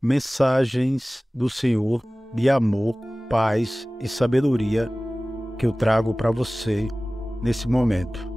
mensagens do Senhor de amor, paz e sabedoria que eu trago para você nesse momento.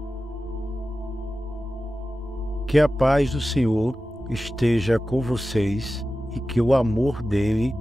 Que a paz do Senhor esteja com vocês e que o amor dele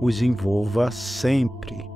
os envolva sempre.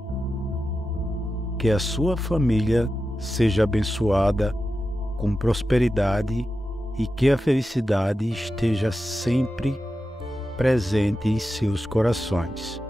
Que a sua família seja abençoada com prosperidade e que a felicidade esteja sempre presente em seus corações.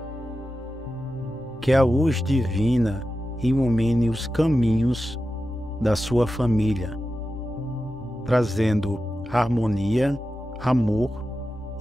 Que a luz divina ilumine os caminhos da sua família, trazendo harmonia, amor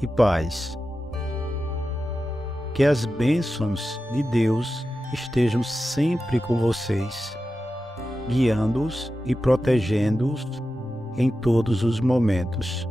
e paz. Que as bênçãos de Deus estejam sempre com vocês, guiando-os e protegendo-os em todos os momentos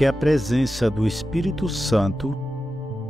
que a presença do Espírito Santo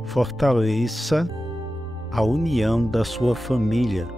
fortaleça a união da sua família,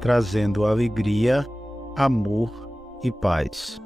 trazendo alegria, amor e paz.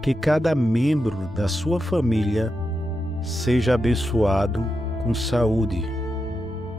Que cada membro da sua família seja abençoado com saúde,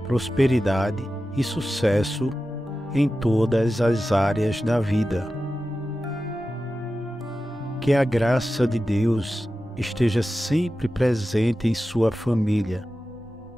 prosperidade e sucesso em todas as áreas da vida. Que a graça de Deus esteja sempre presente em sua família,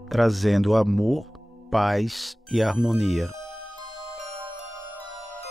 trazendo amor, paz e harmonia.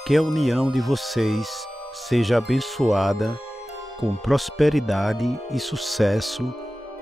Que a união de vocês seja abençoada com prosperidade e sucesso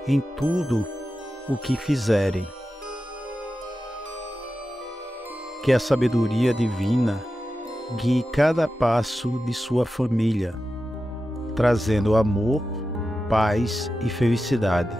em tudo o que fizerem. Que a sabedoria divina guie cada passo de sua família, trazendo amor, paz e felicidade.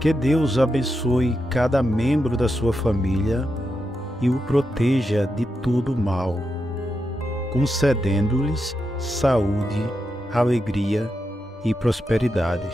Que Deus abençoe cada membro da sua família e o proteja de todo mal, concedendo-lhes saúde, alegria e prosperidade.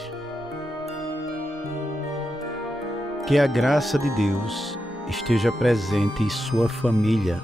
Que a graça de Deus esteja presente em sua família,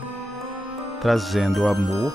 trazendo amor,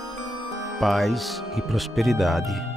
paz e prosperidade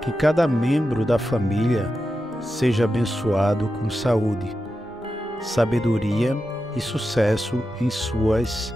que cada membro da família seja abençoado com saúde, sabedoria e sucesso em suas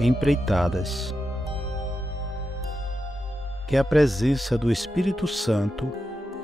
empreitadas. Que a presença do Espírito Santo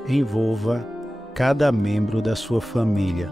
envolva cada membro da sua família,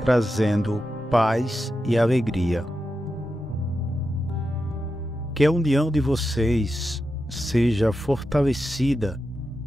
trazendo paz e alegria. Que a união de vocês seja fortalecida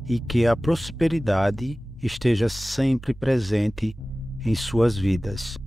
e que a prosperidade esteja sempre presente em suas vidas.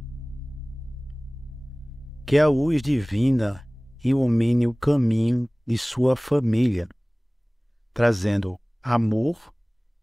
Que a luz divina ilumine o caminho de sua família, trazendo amor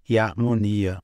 e harmonia.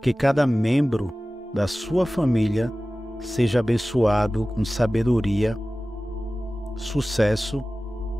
Que cada membro da sua família seja abençoado com sabedoria, sucesso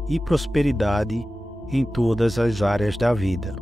e prosperidade em todas as áreas da vida.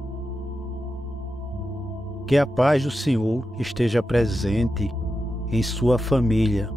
Que a paz do Senhor esteja presente em sua família,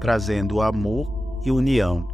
trazendo amor e união.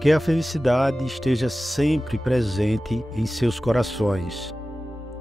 Que a felicidade esteja sempre presente em seus corações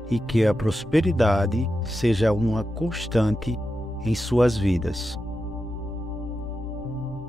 e que a prosperidade seja uma constante em suas vidas.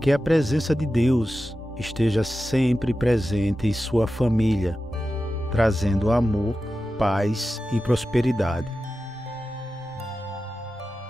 Que a presença de Deus esteja sempre presente em sua família, trazendo amor, paz e prosperidade.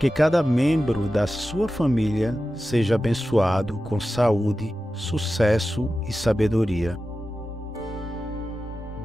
Que cada membro da sua família seja abençoado com saúde, sucesso e sabedoria.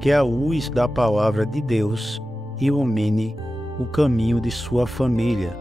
Que a luz da palavra de Deus ilumine o caminho de sua família,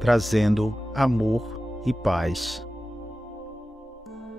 trazendo amor e paz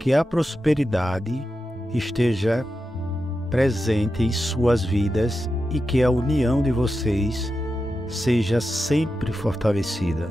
que a prosperidade esteja presente em suas vidas e que a união de vocês seja sempre fortalecida.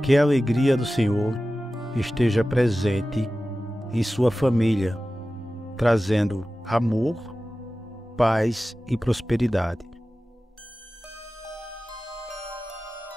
Que a alegria do Senhor esteja presente em sua família, trazendo amor, paz e prosperidade.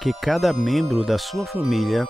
Que cada membro da sua família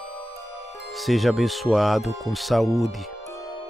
seja abençoado com saúde,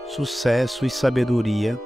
sucesso e sabedoria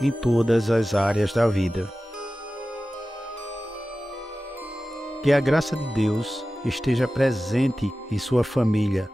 em todas as áreas da vida. Que a graça de Deus esteja presente em sua família,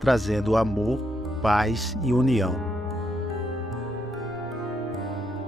trazendo amor, paz e união.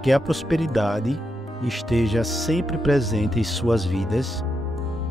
Que a prosperidade esteja sempre presente em suas vidas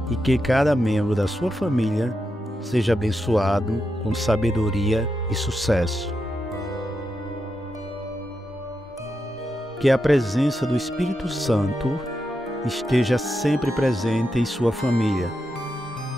e que cada membro da sua família seja abençoado com sabedoria e sucesso. Que a presença do Espírito Santo esteja sempre presente em sua família,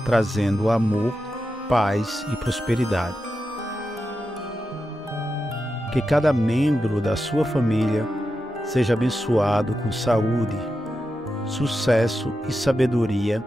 trazendo amor, paz e prosperidade. Que cada membro da sua família seja abençoado com saúde, sucesso e sabedoria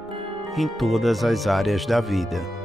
em todas as áreas da vida.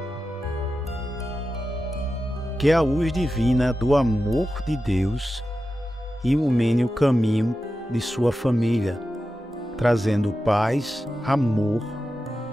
Que a luz divina do amor de Deus ilumine o caminho de sua família, trazendo paz, amor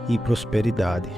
e prosperidade.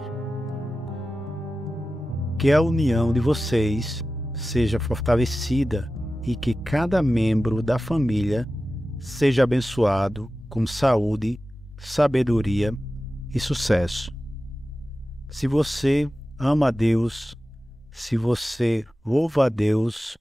Que a união de vocês seja fortalecida e que cada membro da família seja abençoado com saúde, sabedoria e sucesso. Se você ama a Deus, se você louva a Deus,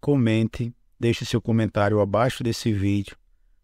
comente, deixe seu comentário abaixo desse vídeo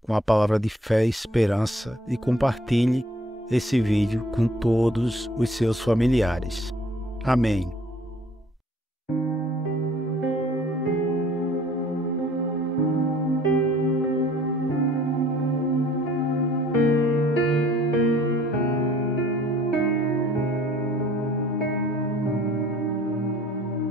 com a palavra de fé e esperança e compartilhe esse vídeo com todos os seus familiares. Amém.